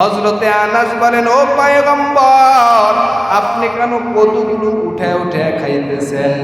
হজরতে আনাজ বলেন ও পায়গম্বর আপনি কেন কতগুলো উঠে উঠে খাইতেছেন?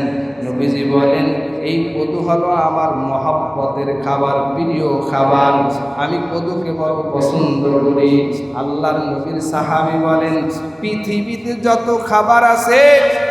নবীজি বলেন এই কদু হলো আমার মহাব্বতের খাবার, প্রিয় খাবার। আমি কদুকে বড় পছন্দ করি। আল্লাহর নবীর সাহাবি বলেন, পৃথিবীতে যত খাবার আছে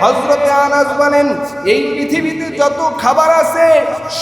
হজরতে আনাস বলেন, এই পৃথিবীতে যত খাবার আছে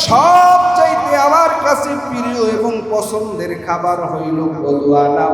সব চাইতে আমার কাছে প্রিয় এবং পছন্দের খাবার হইল কদু আনা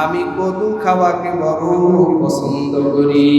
আমি কদু খাওয়াকে বড় পছন্দ করি।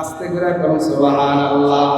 আস্তে করে কম সুবহানাল্লাহ।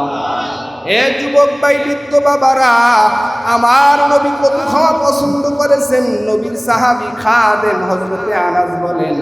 এ যুবক ভাই, বৃদ্ধ বাবারা, আমার নবী খাওয়া পছন্দ করেছেন? নবীর সাহাবি খাদেন হজরতে আনাস বলেন,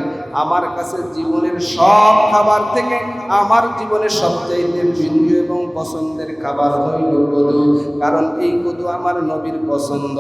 আমার কাছে জীবনের সব খাবার থেকে আমার জীবনের সবচাইতে প্রিয় এবং পছন্দের খাবার হইল কদু। কারণ এই কদু আমার নবীর পছন্দ।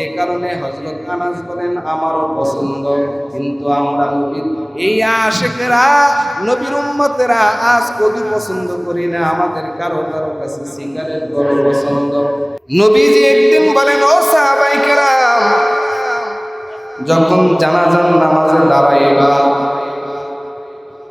এই কারণে হজরত আনাস বলেন, আমারও পছন্দ। কিন্তু আমরা নবীর এই আশেকেরা, নবীর উম্মতেরা আজ কদু পছন্দ করি না, আমাদের কারও কারও কাছে সিগারেট বড় পছন্দ। নবীজি একদিন বলেন, ও সাহাবাই কেরাম যখন জানাজান নামাজে দাঁড়াইবা,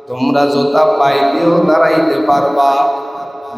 তোমরা জোতা পাইতেও দাঁড়াইতে পারবা।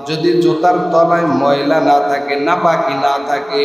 যদি জোতার তলায় ময়লা না থাকে, নাপাকি না থাকে,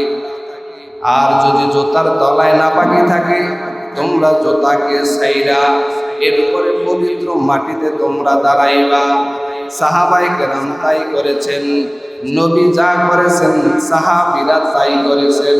আর যদি জোতার তলায় নাপাকি থাকে, তোমরা জোতাকে সাইরা এরপরে পবিত্র মাটিতে তোমরা দাঁড়াইবা। সাহাবাই কেরাম তাই করেছেন। নবী যা করেছেন, সাহাবিরা তাই করেছেন।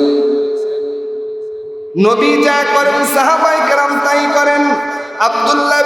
নবী যা করেন, সাহাবাই কেরাম তাই করেন। আব্দুল্লাহ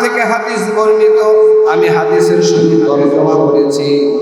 থেকে হাদিস বর্ণিত। আমি হাদিসের করেছি।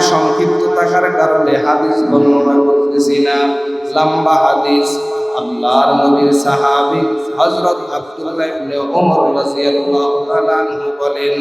সংক্ষিপ্ত থাকার কারণে হাদিস বর্ণনা করতেছি না। লম্বা হাদিস। আল্লাহর নবীর সাহাবী হযরত আব্দুল্লাহ ইবনে ওমর রাদিয়াল্লাহু তাআলা বলেন,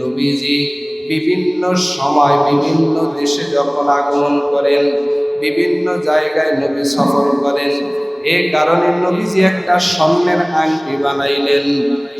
নবীজি বিভিন্ন সময় বিভিন্ন দেশে যখন আগমন করেন, বিভিন্ন জায়গায় নবী সফর করেন, এ কারণে নবীজি একটা স্বর্ণের আংটি বানাইলেন।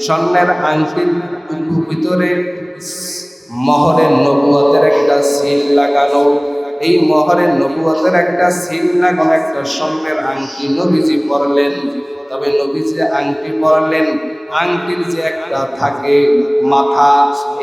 স্বর্ণের আংটির ভিতরে মহরের নবুয়তের একটা সিল লাগানো। এই মহরের নবুয়তের একটা সিল লাগানো একটা স্বর্ণের আংটি? নবীজি পরলেন তবে নবীজি আংটি পরলেন আংটির যে একটা থাকে মাথা,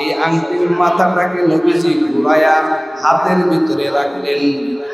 এই আংটির মাথাটাকে নবীজি ঘুরায়া হাতের ভিতরে রাখলেন।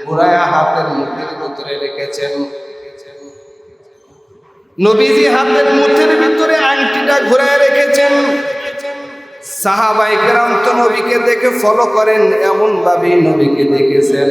ঘুরায়া হাতের মুখের ভিতরে রেখেছেন। নবীজি হাতের মুঠের ভিতরে আংটিটা ঘুরায় রেখেছেন সাহাবাই কেরাম তো নবীকে দেখে ফলো করেন এমন ভাবে নবীকে দেখেছেন।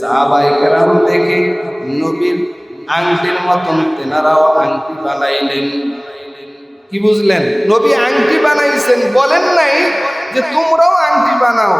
সাহাবাই কেরাম দেখে নবীর আংটির মতন তেনারাও আংটি বানাইলেন। কি বুঝলেন? নবী আংটি বানাইছেন, বলেন নাই যে তোমরাও আংটি বানাও।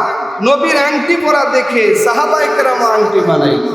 নবীর আংটি পরা দেখে সাহাবাই কেরাম আংটি বানাইলেন।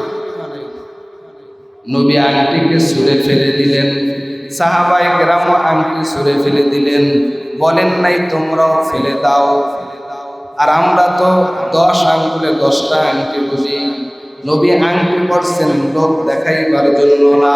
নবী আংটিকে সুরে ফেলে দিলেন। সাহাবাই গ্রাম আংটি সুরে ফেলে দিলেন। বলেন নাই তোমরাও ফেলে দাও। আর আমরা তো দশ আঙ্গুলে দশটা আংটি বুঝি। নবী আংটি পরছেন লোক দেখাইবার জন্য না।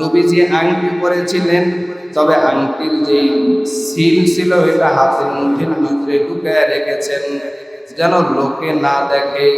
নবী যে আংটি পরেছিলেন, তবে আংটির যে সিল ছিল এটা হাতের মুঠের ভিতরে ঢুকায় রেখেছেন। যেন লোকে না দেখে,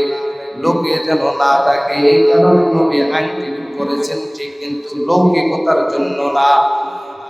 লোকে যেন না দেখে, এই কারণে নবী আংটি করেছেন ঠিক কিন্তু লৌকিকতার জন্য না।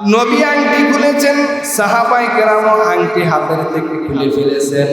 নবী আংটি খুলেছেন, সাহাবাই কেরাম আংটি হাতের থেকে খুলে ফেলেছেন।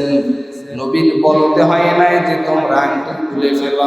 নবীর বলতে হয় নাই যে তোমরা আংটি খুলে ফেল।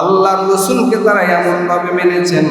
আল্লাহর রসুলকে তারা এমন ভাবে মেনেছেন।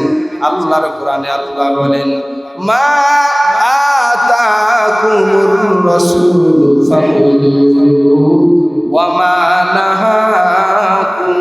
আল্লাহর কোরআনে আল্লাহ বলেন, মা আতাকুমুর রাসূল ফাখুযুহু ওয়া মা নাহাকুম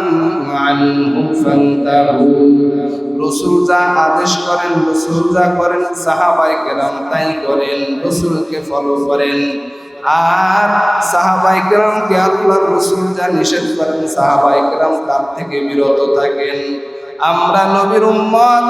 আনহু ফান্তাহু। রসুল যা আদেশ করেন, রসুল যা করেন, সাহাবাই কেরাম তাই করেন, রসুলকে ফলো করেন। আর সাহাবাই কেরামকে আল্লাহ রসুল যা নিষেধ করেন, সাহাবাই কেরাম তার থেকে বিরত থাকেন। আমরা নবীর উম্মত,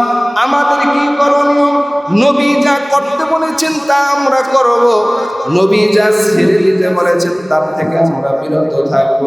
আমাদের কি করণীয়? নবী যা করতে বলেছেন তা আমরা করব। নবী যা ছেড়ে দিতে বলেছেন তার থেকে আমরা বিরত থাকব।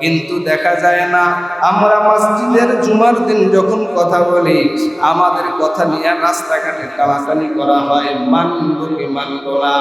কিন্তু দেখা যায় না। আমরা মসজিদের জুমার দিন যখন কথা বলি, আমাদের কথা নিয়ে রাস্তাঘাটে টানাটানি করা হয়, মানব কি মানব না।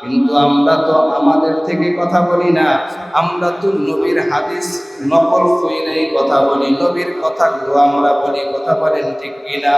কিন্তু আমরা তো আমাদের থেকে কথা বলি না। আমরা তো নবীর হাদিস নকল কইলেই কথা বলি। নবীর কথাগুলো আমরা বলি, কথা বলেন ঠিক কিনা?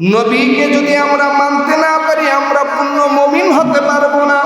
নবীকে যদি আমরা মানতে না পারি, আমরা পূর্ণ মমিন হতে পারব না।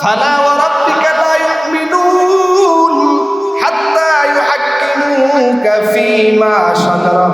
ফালা লা ইউহাক্কিমুকা ফীমা শাজারা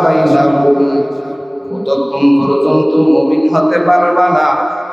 ততক্ষণ পর্যন্ত মমিন হতে পারবা না,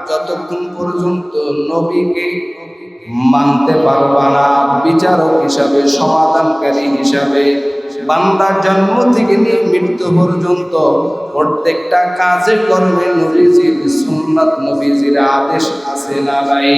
যতক্ষণ পর্যন্ত নবীকে মানতে পারবা না, বিচারক হিসাবে, সমাধানকারী হিসাবে বান্দার জন্ম থেকে নিয়ে মৃত্যু পর্যন্ত প্রত্যেকটা কাজে কর্মে নবীজির সুন্নাত, নবীজির আদেশ আছে না নাই?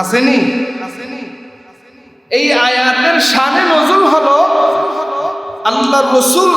আসেনি এই আয়াতের শানে নজুল হলো আল্লাহ রসুল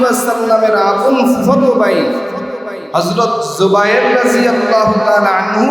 ওয়াসাল্লামের আপন ফুফাতো ভাই হযরত জুবায়ের রাদিয়াল্লাহু তাআলা আনহু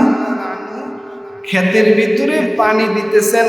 ক্ষেতের ভিতরে পানি দিতেছেন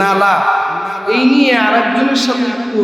নালা। এই নিয়ে আরেকজনের সাথে একটু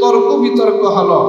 তর্ক বিতর্ক হলো।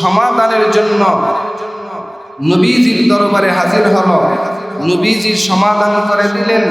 সমাধানের জন্য নবীজির দরবারে হাজির হলো। নবীজি সমাধান করে দিলেন।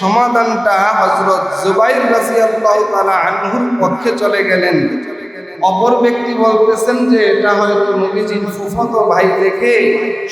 সমাধানটা হজরত জুবাইর রাজিয়াল্লাহু তাআলা আনহুর পক্ষে চলে গেলেন। অপর ব্যক্তি বলতেছেন যে, এটা হয়তো নবীজির ফুফাতো ভাই দেখে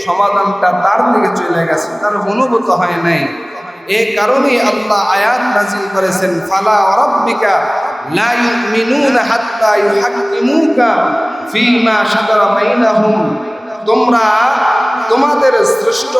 সমাধানটা তার দিকে চলে গেছে, তার অনুভূত হয় নাই। এ কারণেই আল্লাহ আয়াত নাজিল করেছেন, ফালা রাব্বিকা লা ইউমিনুনা হাত্তা ইউহাক্কিমুকা ফীমা শাজারা বাইনাহুম। তোমরা তোমাদের শ্রেষ্ঠ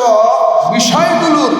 বিষয়গুলোর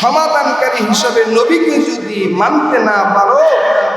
সমাধানকারী হিসাবে নবীকে যদি মানতে না পারো,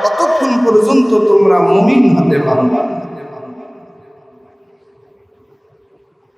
ততক্ষণ পর্যন্ত তোমরা মুমিন হতে পারো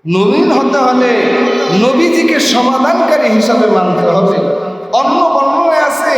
নবীন হতে হলে নবীজিকে সমাধানকারী হিসাবে মানতে হবে। অন্য বর্ণনায় আছে,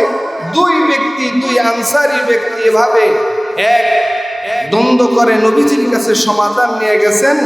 দুই ব্যক্তি, দুই আনসারি ব্যক্তি এভাবে এক দ্বন্দ্ব করে নবীজির কাছে সমাধান নিয়ে গেছেন,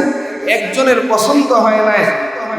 একজনের পছন্দ হয় নাই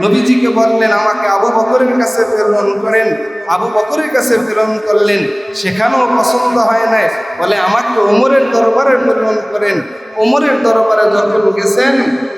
নবীজিকে বললেন, আমাকে আবু বকরের কাছে প্রেরণ করেন। আবু বকরের কাছে প্রেরণ করলেন, সেখানেও পছন্দ হয় নাই। বলে, আমাকে ওমরের দরবারে প্রেরণ করেন। ওমরের দরবারে যখন গেছেন,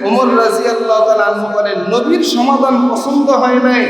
ওমর রাজি আল্লাহ আনহু বলেন, নবীর সমাধান পছন্দ হয় নাই,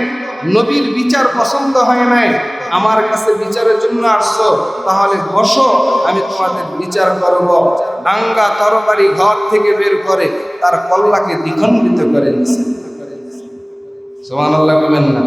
নবীর বিচার পছন্দ হয় নাই। আমার কাছে বিচারের জন্য আসছো, তাহলে বসো, আমি তোমাদের বিচার করব। ডাঙ্গা তরবারি ঘর থেকে বের করে তার কল্লাকে দ্বিখণ্ডিত করে দিচ্ছে সোমান আল্লাহ না।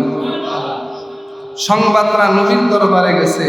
সংবাদরা নবীর দরবারে গেছে।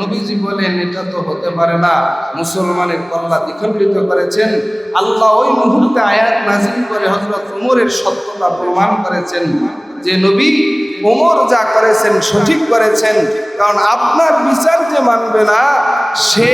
নবীজি বলেন, এটা তো হতে পারে না। মুসলমানের কল্লা দ্বিখণ্ডিত করেছেন। আল্লাহ ওই মুহূর্তে আয়াত নাজিল করে হজরত উমরের সত্যতা প্রমাণ করেছেন যে নবী ওমর যা করেছেন সঠিক করেছেন। কারণ আপনার বিচার যে মানবে না, সে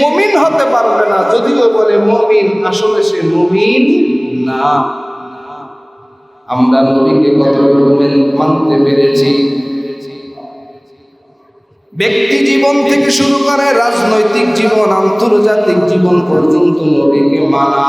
মমিন হতে পারবে না। যদিও বলে মমিন, আসলে সে মমিন না। আমরা নবীকে কত রকমের মানতে পেরেছি। ব্যক্তি জীবন থেকে শুরু করে রাজনৈতিক জীবন, আন্তর্জাতিক জীবন পর্যন্ত নবীকে মানা।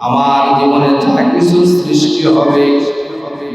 আমার জীবনে যা কিছু সৃষ্টি হবে,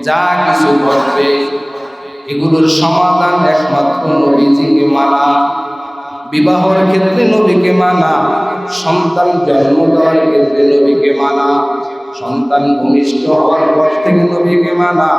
যা কিছু ঘটবে, এগুলোর সমাধান একমাত্র নবীজিকে মানা। বিবাহর ক্ষেত্রে নবীকে মানা, সন্তান জন্ম দেওয়ার ক্ষেত্রে নবীকে মানা। সন্তান ভূমিষ্ঠ হওয়ার পর থেকে নবীকে মানা,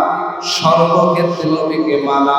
সর্বক্ষেত্রে নবীকে মানা।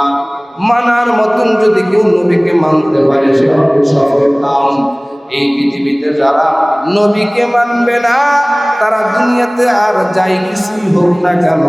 মানার মতন যদি কেউ নবীকে মানতে পারে, সে হবে সফল এই পৃথিবীতে যারা নবীকে মানবে না, তারা দুনিয়াতে আর যাই কিছুই হোক না কেন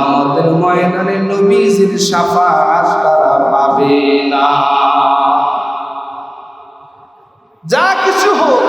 আমাদের ময়দানে নবীজির সাফাত তারা পাবে না। যা কিছু হোক,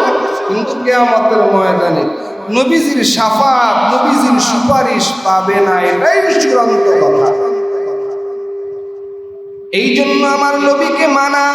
কিন্তু কেয়ামতের ময়দানে নবীজির সাফাত, নবীজির সুপারিশ পাবে না, এটাই চূড়ান্ত কথা। এই জন্য আমার নবীকে মানা।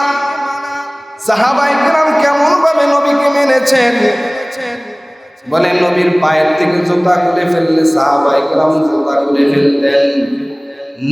সাহাবাইকরাম কেমন ভাবে নবীকে মেনেছেন? বলে নবীর পায়ের থেকে জুতা খুলে ফেললে সাহাবাইকরাম জুতা খুলে ফেলতেন।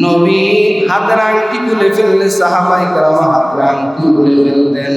নবী হাতের আংটি খুলে ফেললে সাহাবাইকরাম হাতের আংটি খুলে ফেলতেন।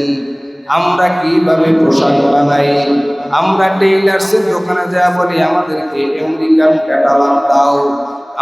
আমরা কীভাবে পোশাক বানাই? আমরা টেইলার্সের দোকানে যা বলি, আমাদেরকে আমেরিকান ক্যাটালগ দাও,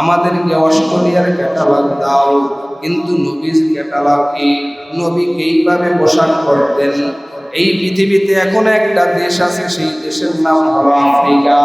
আমাদেরকে অস্ট্রেলিয়ার ক্যাটালগ দাও। কিন্তু নবীজ ক্যাটালগ কি? নবী এইভাবে পোশাক করতেন এই পৃথিবীতে এখন একটা দেশ আছে, সেই দেশের নাম হলো আফ্রিকা।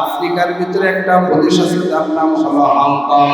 আফ্রিকার ভিতরে একটা প্রদেশ আছে তার নাম হলো হংকং।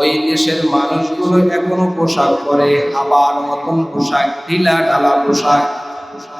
ওই দেশের মানুষগুলো এখনও পোশাক পরে, আবার মতন পোশাক ঢিলা ঢালা পোশাক।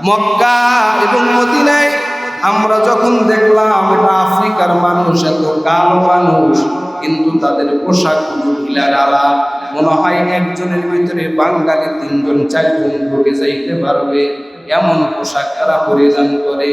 মক্কা এবং মদিনায় আমরা যখন দেখলাম এটা আফ্রিকার মানুষ, এত কালো মানুষ, কিন্তু তাদের পোশাক ঢিলা ঢালা। মনে হয় একজনের ভিতরে বাঙালি তিনজন, চারজন ঢুকে যাইতে পারবে। এমন পোশাক তারা পরিধান করে?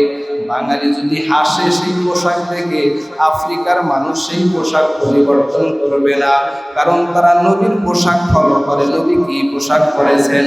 বাঙালি যদি হাসে সেই পোশাক দেখে, আফ্রিকার মানুষ সেই পোশাক পরিবর্তন করবে না। কারণ তারা নবীর পোশাক ফলো করে। নবী কি পোশাক পরেছেন?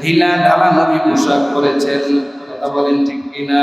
ঢিলা ঢালা নবী পোশাক পরেছেন। কথা বলেন ঠিক কিনা?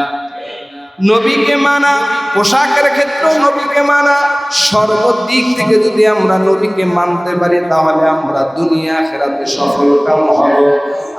নবীকে মানা, পোশাকের ক্ষেত্রেও নবীকে মানা। সর্বদিক থেকে যদি আমরা নবীকে মানতে পারি, তাহলে আমরা দুনিয়া খেরাতে সফল কাম হব।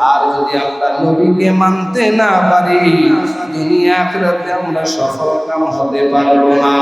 আর যদি আমরা নবীকে মানতে না পারি, দুনিয়া খেরাতে আমরা সফল কাম হতে পারব না।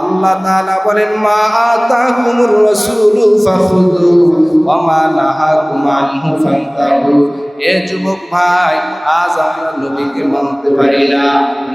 আল্লাহ তাআলা বলেন, মা আতাকুমুর রাসূলু ফাখুযু ওয়া মা নাহাকুম আনহু ফান্তাহু। এ যুবক ভাই, আজ আমরা নবীকে মানতে পারি না।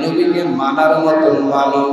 নবীকে মানার মতন মানো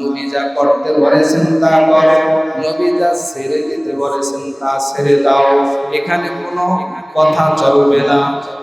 নবী যা করতে বলেছেন তা করো, নবী যা ছেড়ে দিতে বলেছেন তা ছেড়ে দাও। এখানে কোনো কথা চলবে না।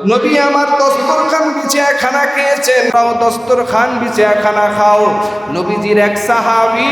নবী আমার দস্তরখান বিছিয়া খানা খেয়েছেন, তাও দস্তরখান বিছিয়া খানা খাও। নবীজির এক সাহাবি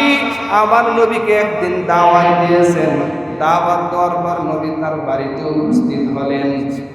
আমার নবীকে একদিন দাওয়াত দিয়েছেন। দাওয়াত দেওয়ার পর নবী তার বাড়িতে উপস্থিত হলেন,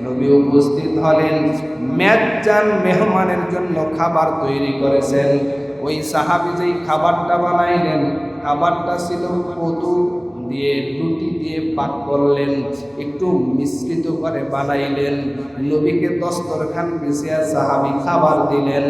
নবী উপস্থিত হলেন মেজান মেহমানের জন্য খাবার তৈরি করেছেন। ওই সাহাবি যেই খাবারটা বানাইলেন, খাবারটা ছিল কদু দিয়ে, রুটি দিয়ে পাক করলেন, একটু মিশ্রিত করে বানাইলেন। নবীকে দস্তরখান বিছিয়া সাহাবি খাবার দিলেন।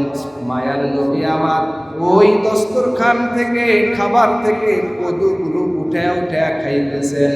মায়ার নবী আমার, ওই দস্তরখান থেকে, খাবার থেকে কদুগুলো উঠে উঠে খাইতেছেন।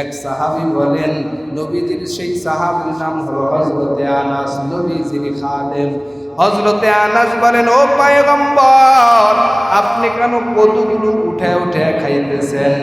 এক সাহাবি বলেন, নবীজির সেই সাহাবির নাম হলো হজরতে আনাস। নবীজির খাদেম। হজরতে আনাস বলেন, ও পায়গম্বর, আপনি কেন কতগুলো উঠে উঠে খাইতেছেন?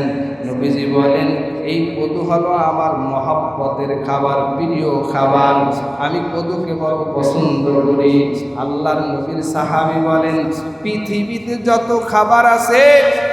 নবীজি বলেন এই কদু হলো আমার মহাব্বতের খাবার, প্রিয় খাবার। আমি কদুকে বড় পছন্দ করি। আল্লাহর নবীর সাহাবি বলেন, পৃথিবীতে যত খাবার আছে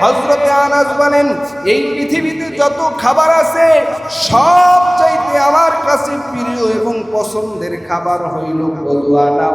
হজরতে আনাজ বলেন, এই পৃথিবীতে যত খাবার আছে সব চাইতে আমার কাছে প্রিয় এবং পছন্দের খাবার হইল কদু আনা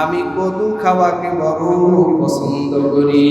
আমি কদু খাওয়াকে বড় পছন্দ করি।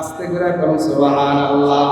আস্তে করে করুন সুবহান আল্লাহ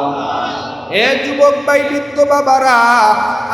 এ যুবক ভাই বৃদ্ধ বাবারা,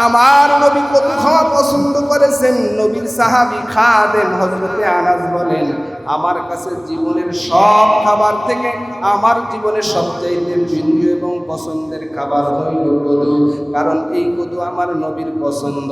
আমার নবী কত পছন্দ করেছেন? নবীর সাহাবি খাদেন হজরতে আনাস বলেন, আমার কাছে জীবনের সব খাবার থেকে আমার জীবনের সবচাইতে প্রিয় এবং পছন্দের খাবার হইল কদু। কারণ এই কদু আমার নবীর পছন্দ।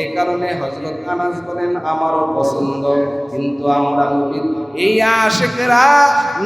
এই কারণে হজরত আনাস বলেন, আমারও পছন্দ। কিন্তু আমরা নবীর এই আশেকেরা,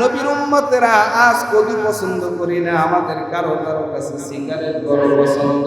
নবীর উম্মতেরা আজ কদু পছন্দ করি না, আমাদের কারও কারও কাছে সিগারেট বড় পছন্দ।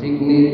ঠিক নেই।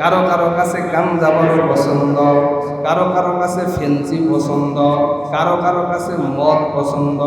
কারও কারও কাছে গাঞ্জা বড় পছন্দ, কারও কারও কাছে ফেন্সি পছন্দ, কারও কারও কাছে মদ পছন্দ,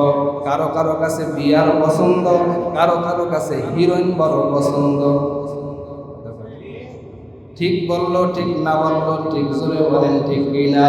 কারও কারও কাছে বিয়ার পছন্দ, কারও কারও কাছে হিরোইন বড় পছন্দ। ঠিক বলল, ঠিক না বলল, ঠিক জোরে বলেন, ঠিক কিনা?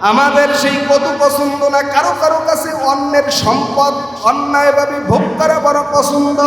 আমাদের সেই কত পছন্দ না কারও কারও কাছে অন্যের সম্পদ অন্যায়ভাবে ভোগ করা বড় পছন্দ।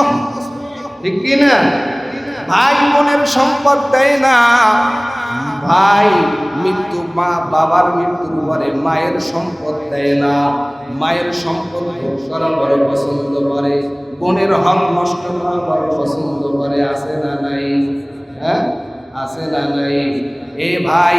ঠিক কি না ভাই বোনের সম্পদ দেয় না। ভাই মৃত্যু মা বাবার মৃত্যুর পরে মায়ের সম্পদ দেয় না। মায়ের সম্পদ ভোগ করা বড় পছন্দ করে। বোনের হক নষ্ট করা বড় পছন্দ করে, আছে না নাই? হ্যাঁ? আছে না নাই এ ভাই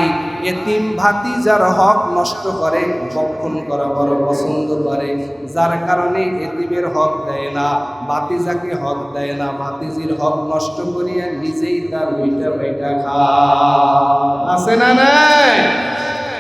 এতিম ভাতি যার হক নষ্ট করে বক্ষণ করা বড় পছন্দ করে যার কারণে এতিমের হক দেয় না বাতিজাকে হক দেয় না বাতিজির হক নষ্ট করিয়া নিজেই তার ওইটা বইটা খা আছে না নাই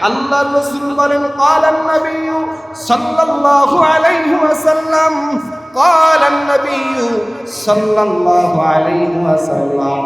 আল্লাহ রসুল বলেন قال النبي صلى الله عليه وسلم قال النبي صلى الله عليه وسلم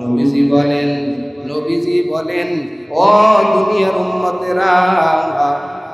নবীজি বলেন নবীজি বলেন ও দুনিয়ার উম্মতেরা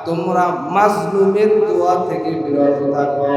তোমরা মাজলুমের দোয়া থেকে বিরত থাকো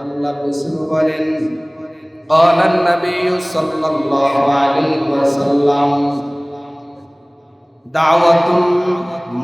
আল্লাহ রসুল বলেন قال النبي صلى الله عليه وسلم دعوة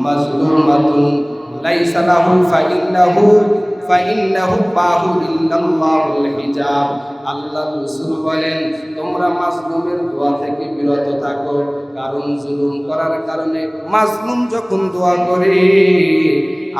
مظلومة ليس له فإنه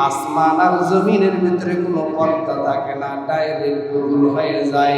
আসমান আর জমিনের ভিতরে কোনো পর্দা থাকে না, ডাইরেক্ট হয়ে যায়।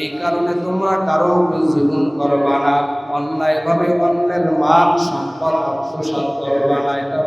এই কারণে তোমরা কারও জুলুম করবা না। অন্যায় ভাবে অন্যের মান, সম্পদ অপসাদ করবা না। এটা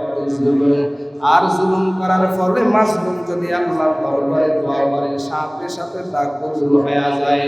আর জুলুম করার ফলে মাজলুম যদি আল্লাহর দরবারে দোয়া করে, সাথে সাথে তা কবুল হয়ে যায়।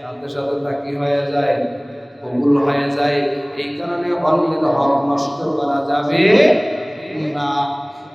সাথে সাথে তা কি হয়ে যায়? কবুল হয়ে যায়। এই কারণে অন্যের হক নষ্ট করা যাবে না।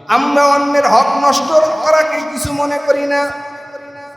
আমরা অন্যের হক নষ্ট করাকে কিছু মনে করি না।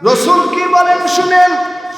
রসুল কি বলেন শুনেন?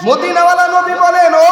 মদিনাওয়ালা নবী বলেন, ও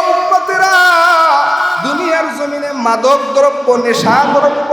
দুনিয়ার জমিনে মাদক দ্রব্য, নেশা দ্রব্য,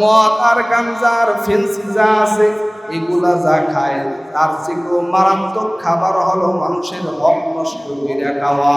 মদ আর গাঞ্জার ফেন্সি যা আছে, এগুলা যা খায়, তার থেকেও মারাত্মক খাবার হলো মানুষের হক নষ্ট করে খাওয়া।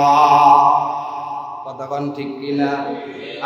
কথাবান ঠিক কিনা?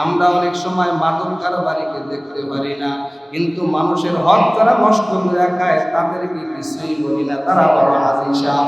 আমরা অনেক সময় মাদক কারবারিকে দেখতে পারি না, কিন্তু মানুষের হক যারা নষ্ট করে খায়, তাদেরকে কিছুই বলি না, তারা বড় হাজি সাহ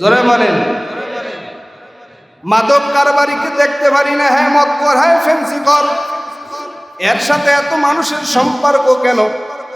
জোরে বলেন। মাদক কারবারিকে দেখতে পারি না হ্যাঁ মত কর হ্যাঁ ফেন্সি কর এর সাথে এত মানুষের সম্পর্ক কেন?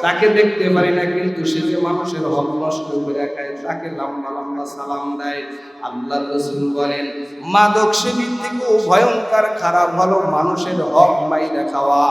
তাকে দেখতে পারি না, কিন্তু সে যে মানুষের হক নষ্ট করে খায় তাকে লম্বা লম্বা সালাম দেয়। আল্লাহ রসুল বলেন, মাদক সেবীর থেকেও ভয়ঙ্কর, খারাপ হলো মানুষের হক মাইরা খাওয়া,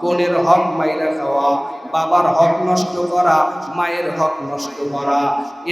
বোনের হক মাইরা খাওয়া, বাবার হক নষ্ট করা, মায়ের হক নষ্ট করা,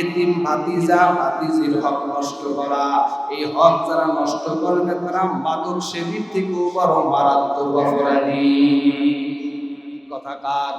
এতিম ভাতিজা ভাতিজির হক নষ্ট করা, এই হক যারা নষ্ট করবে তারা মাদক সেবীর থেকেও বড় মারাত্মক অপরাধী। কথাকার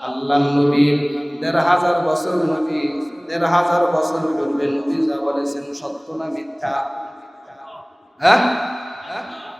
আল্লাহ নবীর দেড় হাজার বছর নবী, দেড় হাজার বছর পূর্বে নবী যা বলেছেন সত্য না মিথ্যা? হ্যাঁ?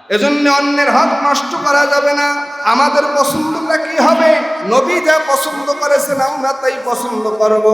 এজন্য অন্যের হক নষ্ট করা যাবে না। আমাদের পছন্দটা কি হবে? নবী যা পছন্দ করেছেন, আমরা তাই পছন্দ করব।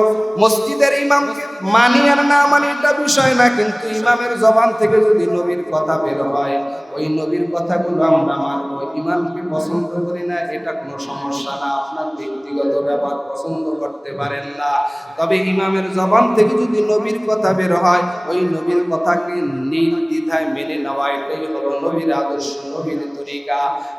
মসজিদের ইমামকে মানি আর না মানি এটা বিষয় না, কিন্তু ইমামের জবান থেকে যদি নবীর কথা বের হয়, ওই নবীর কথাগুলো আমরা মানব। ইমামকে পছন্দ করি না, এটা কোনো সমস্যা না। আপনার ব্যক্তিগত ব্যাপার পছন্দ করতে পারেন না। তবে ইমামের জবান থেকে যদি নবীর কথা বের হয়, ওই নবীর কথাকে নির্দ্বিধায় মেনে নেওয়া, এটাই হলো নবীর আদর্শ, নবীর তরিকা।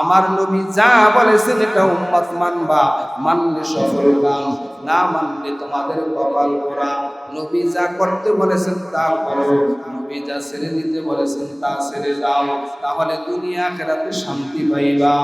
আমার নবী যা বলেছেন, এটা উম্মত মানবা মানলে সফল কাম না মানলে তোমাদের কপাল করা নবী যা করতে বলেছেন তা করো। নবী যা ছেড়ে দিতে বলেছেন তা ছেড়ে দাও। তাহলে দুনিয়া খেরাতে শান্তি পাইবা।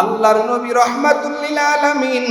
আল্লাহর নবী রহমাতুল্লিল আলামিন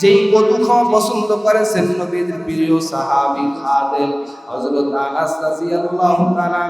যেই খাওয়া পছন্দ করেছেন, নবীর প্রিয় সাহাবী খাদেম, হযরত আনাস রাদিয়াল্লাহু তাআলা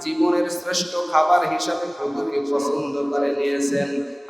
জীবনের শ্রেষ্ঠ খাবার হিসাবে প্রভুকে পছন্দ করে নিয়েছেন।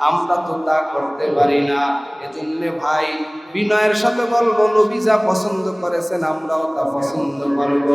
আমরা তো তা করতে পারি না। এজন্য ভাই, বিনয়ের সাথে বলব, নবী যা পছন্দ করেছেন আমরাও তা পছন্দ করব।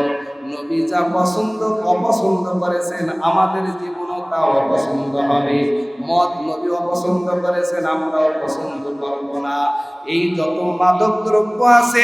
নবী যা পছন্দ, অপছন্দ করেছেন, আমাদের জীবনও তা অপছন্দ হবে। মদ নবী অপছন্দ করেছেন, আমরাও পছন্দ করব না। এই যত মাদক দ্রব্য আছে,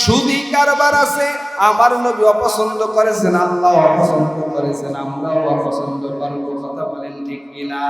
সুদি কারবার আছে, আমার নবী অপছন্দ করেছেন আল্লাহ অপছন্দ করেছেন, আমরাও অপছন্দ করব, কথা বলেন ঠিক কিনা?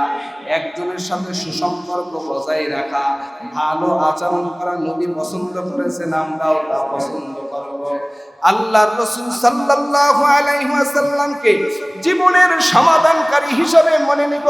একজনের সাথে সুসম্পর্ক বজায় রাখা, ভালো আচরণ করা নবী পছন্দ করেছেন, আমরাও তা পছন্দ করব। আল্লাহর রসুল ওয়াসাল্লামকে জীবনের সমাধানকারী হিসাবে মনে নিব।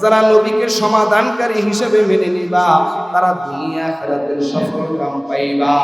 যারা নবীকে সমাধানকারী হিসেবে মেনে নিবা, তারা দুনিয়া খেলাদের সফল কাম পাইবা।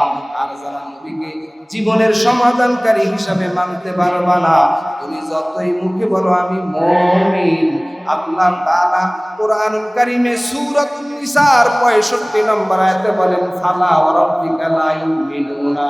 আর যারা নবীকে জীবনের সমাধানকারী হিসাবে মানতে পারবা না। তুমি যতই মুখে বলো, আমি মুমিন। আল্লাহ তাআলা কোরআনুল কারীমে সূরাতুন নিসার 65 নম্বর আয়াতে বলেন, ফালা ওয়া রাব্বিকা লা ইউমিনুনা।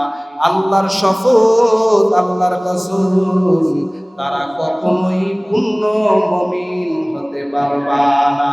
আল্লাহর শপথ, আল্লাহর কসম, তারা কখনোই পূর্ণ মুমিন হতে পারবা না।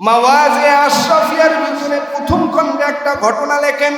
মাওয়াজে আশরাফিয়ার ভিতরে প্রথম খণ্ডে একটা ঘটনা লেখেন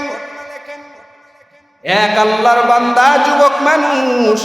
এক আল্লাহর বান্দা যুবক মানুষ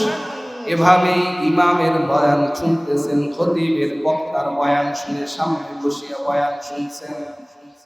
এভাবেই ইমামের বয়ান শুনতেছেন খতিবের বক্তার বয়ান শুনে সামনে বসিয়া বয়ান শুনছেন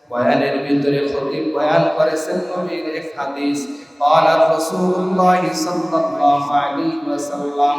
বয়ানের ভিতরে খতিব বয়ান করেছেন নবীর এক হাদিস قال رسول الله صلى الله عليه وسلم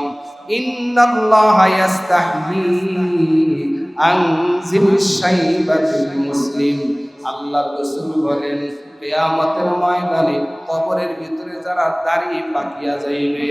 আংজিল শাইবাতুল মুসলিম। আল্লাহ রসুল বলেন, কেয়ামতের ময়দানে কবরের ভিতরে যারা দাড়ি পাকিয়া যাইবে,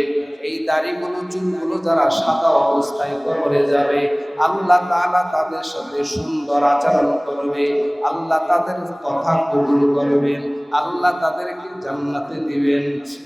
এই দাড়িগুলো, চুলগুলো যারা সাদা অবস্থায় কবরে যাবে, আল্লাহ তালা তাদের সাথে সুন্দর আচরণ করবে, আল্লাহ তাদের কথা কবুল করবেন, আল্লাহ তাদেরকে জান্নাতে দিবেন।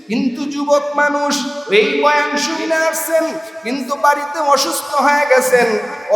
কিন্তু যুবক মানুষ, এই বয়ান শুনে আসছেন, কিন্তু বাড়িতে অসুস্থ হয়ে গেছেন,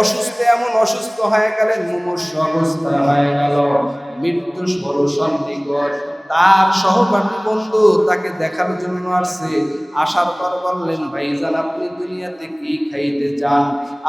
অসুস্থ এমন অসুস্থ হয়ে গেলেন, মুমূর্ষ অবস্থা হয়ে গেল। মৃত্যু বড় সন্নিকট তার সহপাঠী বন্ধু তাকে দেখার জন্য আসছে। আসার পর বললেন, ভাইজান, আপনি দুনিয়াতে কি খাইতে চান?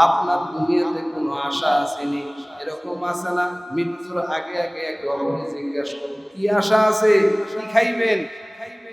আপনার দুনিয়াতে কোনো আশা আসেনি এরকম আছে না? মৃত্যুর আগে আগে এক অপরে জিজ্ঞেস করুন, কি আশা আছে? কি খাইবেন?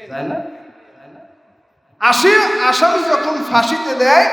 তাই না? আসে, আসামি যখন ফাঁসিতে দেয়,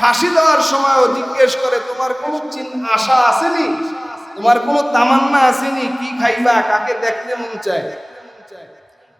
ফাঁসি দেওয়ার সময় ও জিজ্ঞেস করে, তোমার কোনো চিন আশা আসেনি তোমার কোনো তামান্না আসেনি? কি খাইবা? কাকে দেখতে মন চায়?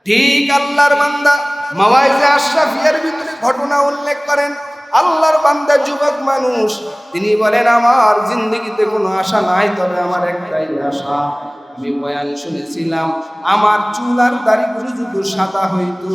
ঠিক আল্লাহর বান্দা মাওয়াইজে আশরাফিয়ার ভিতরে ঘটনা উল্লেখ করেন। আল্লাহর বান্দা যুবক মানুষ, তিনি বলেন, আমার জিন্দগিতে কোনো আশা নাই, তবে আমার একটাই আশা। আমি বয়ান শুনেছিলাম, আমার চুল আর দাড়িগুলো যদি সাদা হইতো।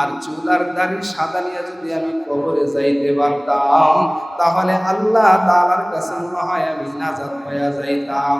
আর চুল আর দাড়ি সাদা নিয়ে যদি আমি কবরে যাইতে পারতাম, তাহলে আল্লাহ তাআলার কাছে মনে হয় আমি নাজাত পাওয়া যাইতাম।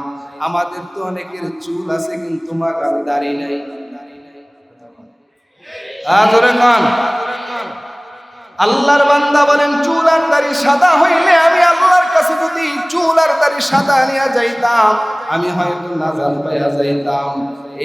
আমাদের তো অনেকের চুল আছে, কিন্তু মাগার দাড়ি নাই। আল্লাহর বান্দা বলেন, চুল আর দাড়ি সাদা হইলে আমি আল্লাহর কাছে যদি চুল আর দাড়ি সাদা যাইতাম, আমি হয়তো নাজাল পাইয়া যাইতাম।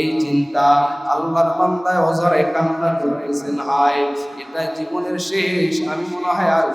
এই চিন্তা আল্লাহর বান্দায় অজরে কান্না করতেছেন হায়, এটা জীবনের শেষ, আমি মনে হয় আর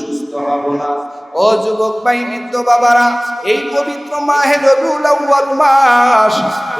সুস্থ হব না। ও যুবক ভাই বৃদ্ধ বাবারা, এই পবিত্র মাহে রবিউল আউয়াল মাস,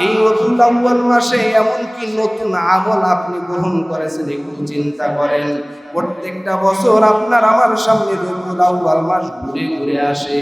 এই রবিউল আউয়াল মাসে এমন কি নতুন আমল আপনি গ্রহণ করেছেন একটু চিন্তা করেন। প্রত্যেকটা বছর আপনার আমার সামনে রবিউল আউয়াল মাস ঘুরে ঘুরে আসে।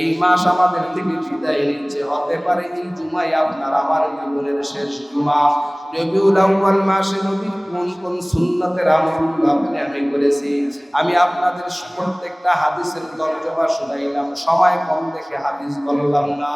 এই মাস আমাদের থেকে বিদায় নিচ্ছে। হতে পারে এই জুমাই আপনার আমার জীবনের শেষ জুমা। রবিউল আউয়াল মাসে নবীর কোন কোন সুন্নতের আমলগুলো আপনি আমি করেছি। আমি আপনাদের প্রত্যেকটা হাদিসের তর্জমা শুনাইলাম সময় কম দেখে হাদিস বললাম না।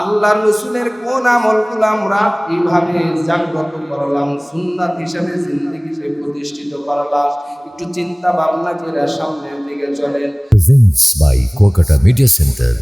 আল্লাহ রসুলের কোন আমলগুলো আমরা এইভাবে জাগ্রত করলাম, সুন্নাত হিসেবে জিন্দগিতে প্রতিষ্ঠিত করলাম। একটু চিন্তা ভাবনা করে সামনের দিকে চলেন। Presents by Kuakata media centre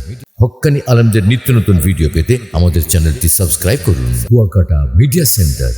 Haqqani আলমদের নিত্য নতুন ভিডিও পেতে আমাদের চ্যানেলটি সাবস্ক্রাইব করুন। কুয়াকাটা মিডিয়া সেন্টার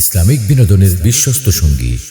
ইসলামিক বিনোদনের বিশ্বস্ত সঙ্গী।